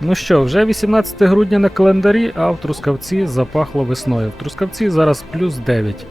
Ну що, вже 18 грудня на календарі, а в Трускавці запахло весною. В Трускавці зараз плюс 9.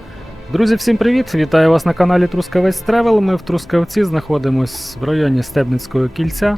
Друзі, всім привіт! Вітаю вас на каналі Трускавець Тревел. Ми в Трускавці знаходимось в районі Стебницького кільця.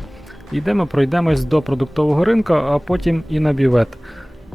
Йдемо, пройдемось до продуктового ринку, а потім і на бівет.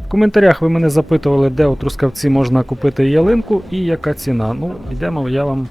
В коментарях ви мене запитували, де у Трускавці можна купити ялинку і яка ціна. Ну, йдемо, я вам,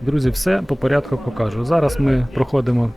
друзі, все по порядку покажу. Зараз ми проходимо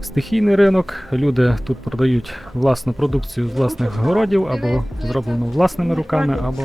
стихійний ринок. Люди тут продають власну продукцію з власних городів, або зроблено власними руками, або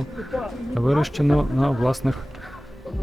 вирощено на власних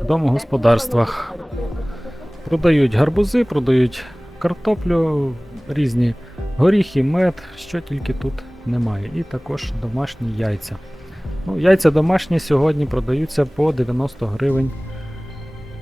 домогосподарствах. Продають гарбузи, продають картоплю, різні горіхи, мед, що тільки тут немає. І також домашні яйця. Ну, яйця домашні сьогодні продаються по 90 гривень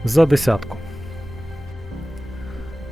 за десятку.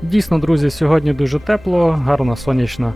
Дійсно, друзі, сьогодні дуже тепло, гарна сонячна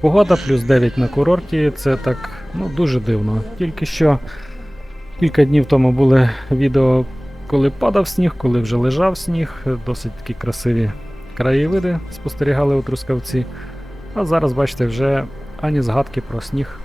погода, плюс 9 на курорті. Це так ну, дуже дивно. Тільки що кілька днів тому були відео, коли падав сніг, коли вже лежав сніг. Досить такі красиві краєвиди спостерігали у Трускавці. А зараз, бачите, вже ані згадки про сніг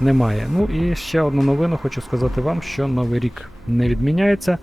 немає. Ну і ще одну новину хочу сказати вам, що Новий рік не відміняється.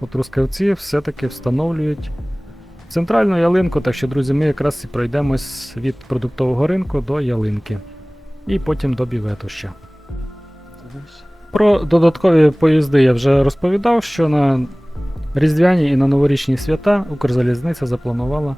У Трускавці все-таки встановлюють центральну ялинку, так що, друзі, ми якраз і пройдемось від продуктового ринку до ялинки. І потім до бівету ще. Про додаткові поїзди я вже розповідав, що на Різдвяні і на новорічні свята Укрзалізниця запланувала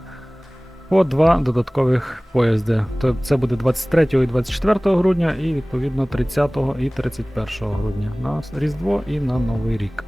по два додаткових поїзди. То це буде 23 і 24 грудня, і відповідно 30 і 31 грудня на Різдво і на Новий рік.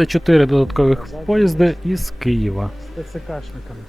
Це чотири додаткових поїзди із Києва. З ТЦКшниками.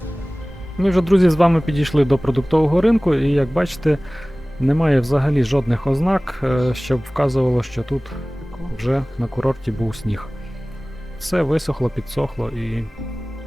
Ми вже, друзі, з вами підійшли до продуктового ринку, і як бачите, немає взагалі жодних ознак, е, щоб вказувало, що тут вже на курорті був сніг. Все висохло, підсохло і.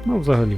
ну, взагалі.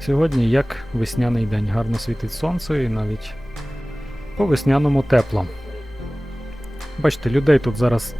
Сьогодні як весняний день. Гарно світить сонце і навіть по весняному тепло. Бачите, людей тут зараз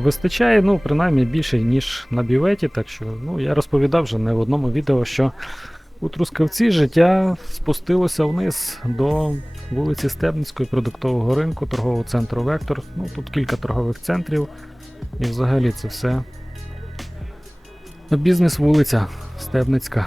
вистачає, ну, принаймні більше, ніж на біветі, так що ну, я розповідав вже не в одному відео, що у Трускавці життя спустилося вниз до вулиці Стебницької, продуктового ринку, торгового центру Вектор. Ну, тут кілька торгових центрів. І взагалі це все. Бізнес-вулиця Стебницька.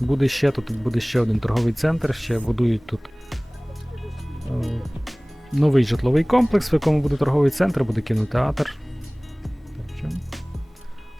Буде ще тут буде ще один торговий центр, ще будують тут е, новий житловий комплекс, в якому буде торговий центр, буде кінотеатр.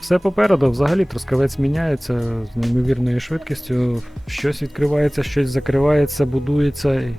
Все попереду, взагалі Трускавець міняється з неймовірною швидкістю. Щось відкривається, щось закривається, будується. І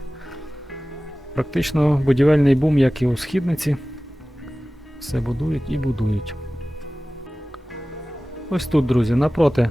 практично будівельний бум, як і у східниці. Все будують і будують. Ось тут, друзі, напроти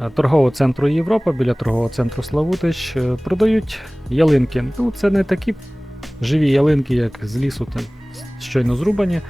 е, торгового центру Європа, біля торгового центру Славутич, е, продають ялинки. Ну, це не такі живі ялинки, як з лісу, та щойно зрубані.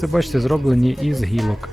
Це, бачите, зроблені із гілок.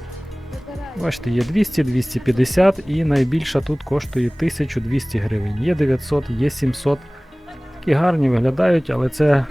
Бачите, є 200, 250 і найбільша тут коштує 1200 гривень. Є 900, є 700. Такі гарні виглядають, але це е,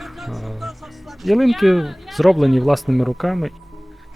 ялинки зроблені власними руками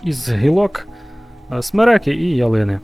із гілок, е, смереки і ялини.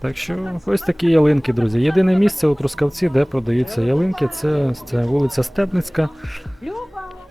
Так що ось такі ялинки, друзі. Єдине місце у Трускавці, де продаються ялинки, це, це вулиця Стебницька.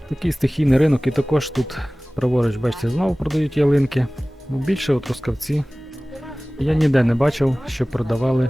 Такий стихійний ринок, і також тут праворуч, бачите, знову продають ялинки. Ну, більше у Трускавці я ніде не бачив, що продавали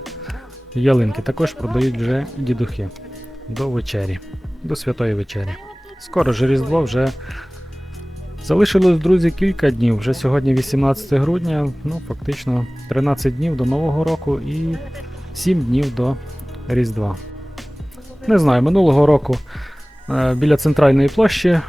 ялинки. Також продають вже дідухи до вечері, до святої вечері. Скоро ж Різдво вже залишилось, друзі, кілька днів. Вже сьогодні 18 грудня, ну фактично 13 днів до Нового року і 7 днів до Різдва. Не знаю, минулого року е, біля центральної площі е,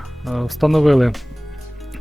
встановили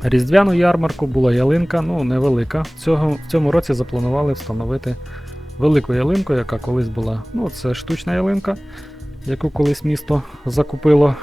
Різдвяну ярмарку, була ялинка, ну невелика. Цього, в цьому році запланували встановити велику ялинку, яка колись була. Ну, це штучна ялинка, яку колись місто закупило.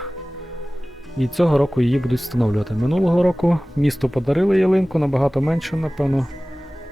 І цього року її будуть встановлювати. Минулого року місто подарили ялинку набагато менше, напевно,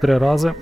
три рази.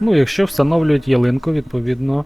Ну, якщо встановлюють ялинку, відповідно,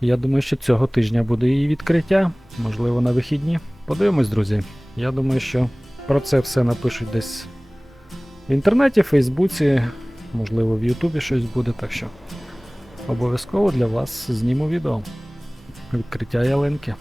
я думаю, що цього тижня буде її відкриття, можливо, на вихідні. Подивимось, друзі. Я думаю, що про це все напишуть десь в інтернеті, в Фейсбуці, можливо, в Ютубі щось буде, так що обов'язково для вас зніму відео. Відкриття ялинки.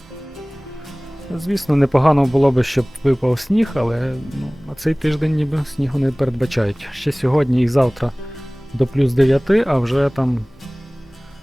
Звісно, непогано було б, щоб випав сніг, але ну, на цей тиждень ніби снігу не передбачають. Ще сьогодні і завтра до плюс 9, а вже там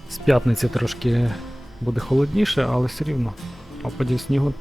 з п'ятниці трошки буде холодніше, але все рівно опадів снігу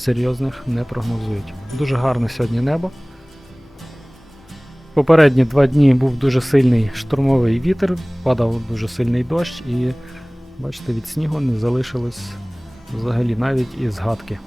серйозних не прогнозують. Дуже гарне сьогодні небо. Попередні два дні був дуже сильний штурмовий вітер, падав дуже сильний дощ, і бачите, від снігу не залишилось взагалі навіть і згадки.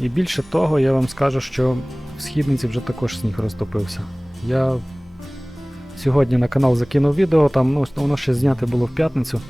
І більше того, я вам скажу, що в східниці вже також сніг розтопився. Я сьогодні на канал закинув відео, там ну, воно ще зняте було в п'ятницю,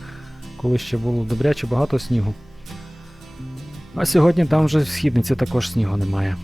коли ще було добряче багато снігу. А сьогодні там вже в східниці також снігу немає.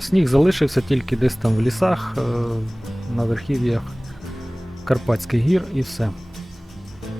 Сніг залишився тільки десь там в лісах, е, на верхів'ях Карпатських гір і все.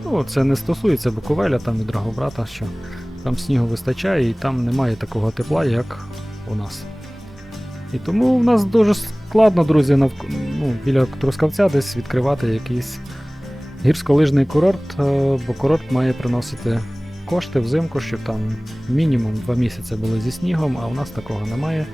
Ну, це не стосується Буковеля там і Драгобрата, що там снігу вистачає і там немає такого тепла, як у нас. І тому в нас дуже складно, друзі, навк... ну, біля Трускавця десь відкривати якийсь гірськолижний курорт, е, бо курорт має приносити кошти взимку, щоб там мінімум 2 місяці були зі снігом, а у нас такого немає.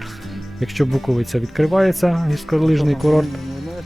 Якщо Буковиця відкривається, гірськолижний курорт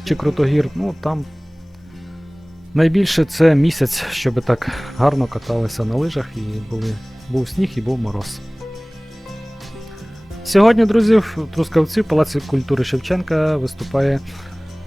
чи Крутогір, ну там найбільше це місяць, щоб так гарно каталися на лижах і були, був сніг і був мороз. Сьогодні, друзі, в Трускавці в Палаці культури Шевченка виступає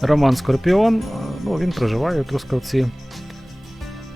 Роман Скорпіон. Ну, він проживає у Трускавці.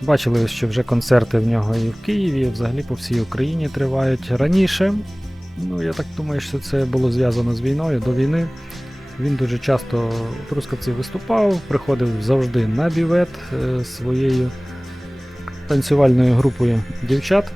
Бачили, що вже концерти в нього і в Києві, і взагалі по всій Україні тривають. Раніше, ну я так думаю, що це було зв'язано з війною. До війни він дуже часто у Трускавці виступав, приходив завжди на бівет е, своєю танцювальною групою дівчат.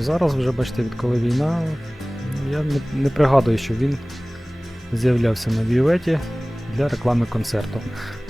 Зараз вже, бачите, відколи війна, я не, пригадую, що він з'являвся на біветі для реклами концерту.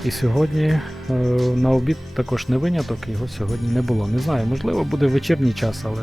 І сьогодні е, на обід також не виняток, його сьогодні не було. Не знаю, можливо, буде вечірній час, але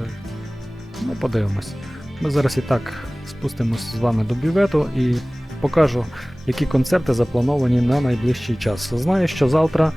ну, подивимось. Ми зараз і так спустимось з вами до бювету і покажу, які концерти заплановані на найближчий час. Знаю, що завтра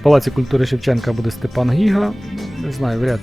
в Палаці культури Шевченка буде Степан Гіга. Ну, Не знаю, вряд,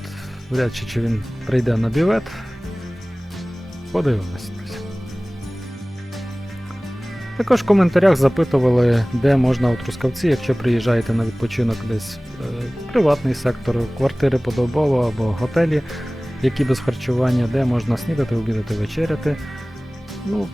вряд чи, чи він прийде на бювет. Подивимось. Також в коментарях запитували, де можна у Трускавці, якщо приїжджаєте на відпочинок десь е, приватний сектор, квартири подобово або готелі, які без харчування, де можна снідати, обідати, вечеряти. Ну,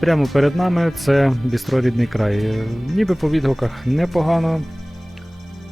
прямо перед нами це бістро рідний край. Е, Ніби по відгуках непогано,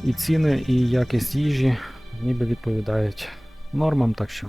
і ціни, і якість їжі ніби відповідають нормам, так що.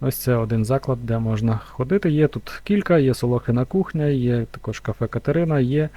Ось це один заклад, де можна ходити. Є тут кілька, є Солохина кухня, є також кафе Катерина, є.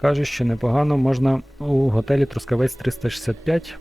Кажуть, що непогано можна у готелі Трускавець 365.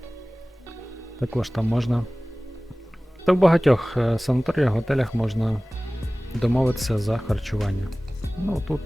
Також там можна. Та в багатьох е, санаторіях, готелях можна домовитися за харчування. Ну тут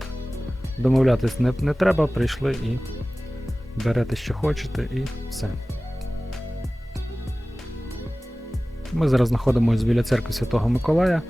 домовлятись не, не треба, прийшли і берете, що хочете, і все. Ми зараз знаходимося біля церкви Святого Миколая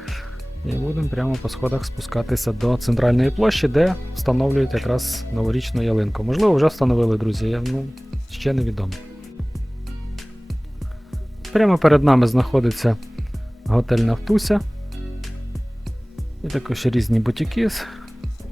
і будемо прямо по сходах спускатися до центральної площі, де встановлюють якраз новорічну ялинку. Можливо, вже встановили, друзі, ну, ще невідомо. Прямо перед нами знаходиться готель Нафтуся. І також різні бутіки з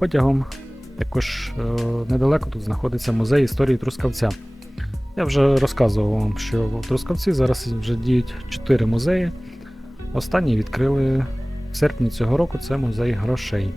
одягом. Також е, недалеко тут знаходиться музей історії Трускавця. Я вже розказував вам, що в Трускавці зараз вже діють 4 музеї. Останній відкрили в серпні цього року це музей грошей.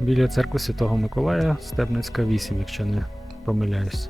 Біля церкви Святого Миколая Стебницька 8, якщо не помиляюсь.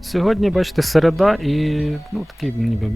Сьогодні, бачите, середа і ну, такі ніби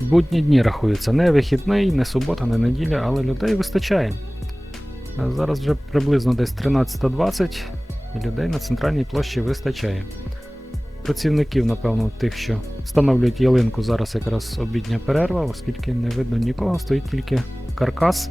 будні дні рахуються. Не вихідний, не субота, не неділя, але людей вистачає. А Зараз вже приблизно десь 13.20 і людей на центральній площі вистачає. Працівників, напевно, тих, що встановлюють ялинку, зараз якраз обідня перерва, оскільки не видно нікого, стоїть тільки каркас.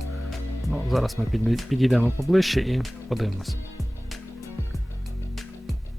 Ну, Зараз ми підійдемо поближче і подивимося.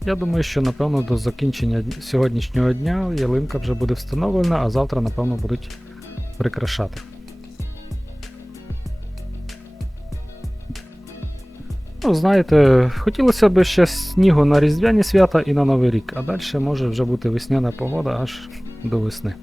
Я думаю, що напевно до закінчення сьогоднішнього дня ялинка вже буде встановлена, а завтра, напевно, будуть прикрашати. Ну, знаєте, хотілося б ще снігу на Різдвяні свята і на Новий рік, а далі може вже бути весняна погода аж до весни.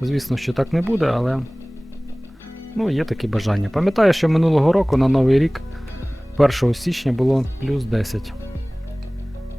Звісно, що так не буде, але ну, є такі бажання. Пам'ятаю, що минулого року на Новий рік, 1 січня, було плюс 10.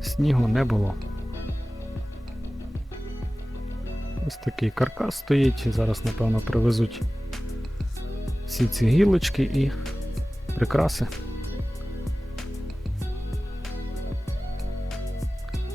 Снігу не було. Ось такий каркас стоїть. Зараз, напевно, привезуть всі ці гілочки і прикраси.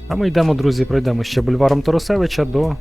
А ми йдемо, друзі, пройдемо ще бульваром Торосевича до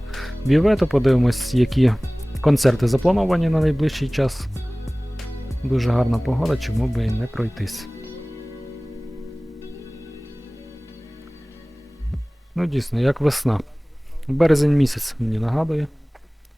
Бівету, подивимось, які концерти заплановані на найближчий час. Дуже гарна погода, чому би і не пройтись. Ну, дійсно, як весна. Березень місяць мені нагадує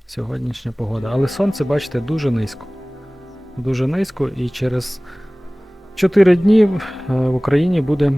сьогоднішня погода. Але сонце, бачите, дуже низько. Дуже низько, і через 4 дні е, в Україні буде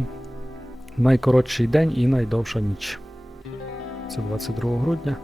найкоротший день і найдовша ніч. Це 22 грудня.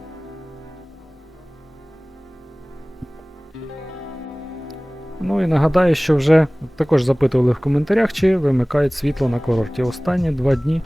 Ну і нагадаю, що вже також запитували в коментарях, чи вимикають світло на курорті. Останні два дні,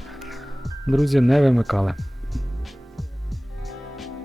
друзі, не вимикали.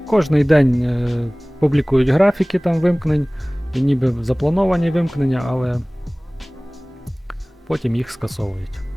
Кожний день е, публікують графіки там вимкнень, і ніби заплановані вимкнення, але потім їх скасовують.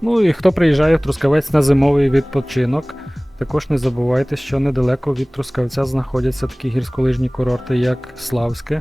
Ну і хто приїжджає в Трускавець на зимовий відпочинок, також не забувайте, що недалеко від Трускавця знаходяться такі гірськолижні курорти, як Славське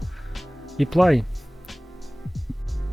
і Плай.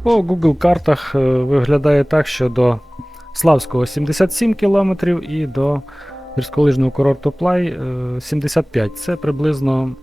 По Google картах е, виглядає так, що до Славського 77 км і до гірськолижного курорту Плай е, 75 Це приблизно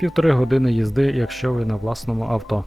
півтори години їзди, якщо ви на власному авто.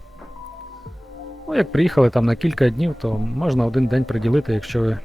Ну, як приїхали там на кілька днів, то можна один день приділити, якщо ви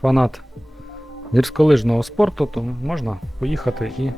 фанат гірськолижного спорту, то можна поїхати і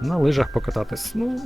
на лижах покататись. Ну,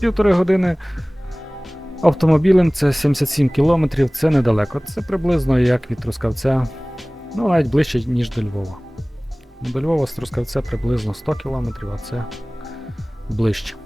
півтори години автомобілем це 77 кілометрів, це недалеко. Це приблизно як від Трускавця, ну навіть ближче, ніж до Львова. До Львова з Трускавця приблизно 100 кілометрів, а це ближче.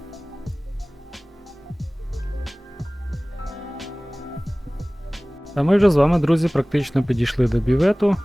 А ми вже з вами, друзі, практично підійшли до бівету.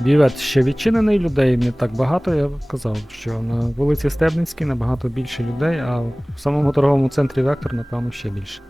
Бівет ще відчинений, людей не так багато. Я казав, що на вулиці Стебницькій набагато більше людей, а в самому торговому центрі Вектор, напевно, ще більше.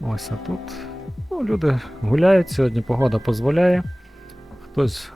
Ось а тут ну, люди гуляють, сьогодні погода дозволяє. Хтось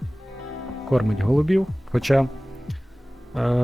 кормить голубів, хоча е,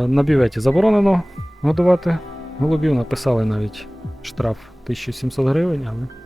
на біветі заборонено годувати голубів, написали навіть штраф 1700 гривень, але.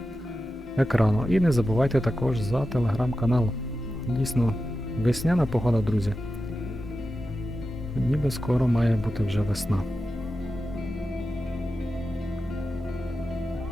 екрану. І не забувайте також за телеграм-канал. Дійсно, весняна погода, друзі. Ніби скоро має бути вже весна.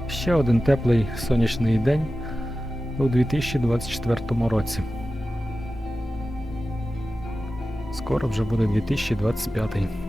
Ще один теплий сонячний день у 2024 році. Скоро вже буде 2025.